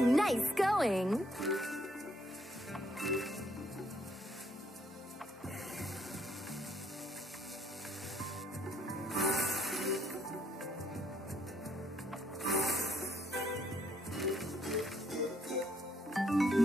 Nice going!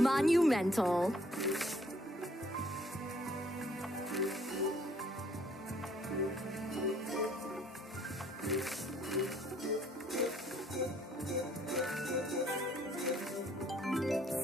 Monumental.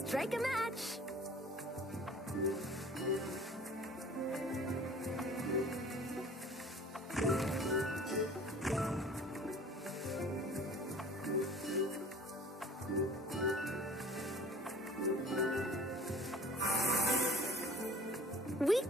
Strike a match!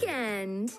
Weekend!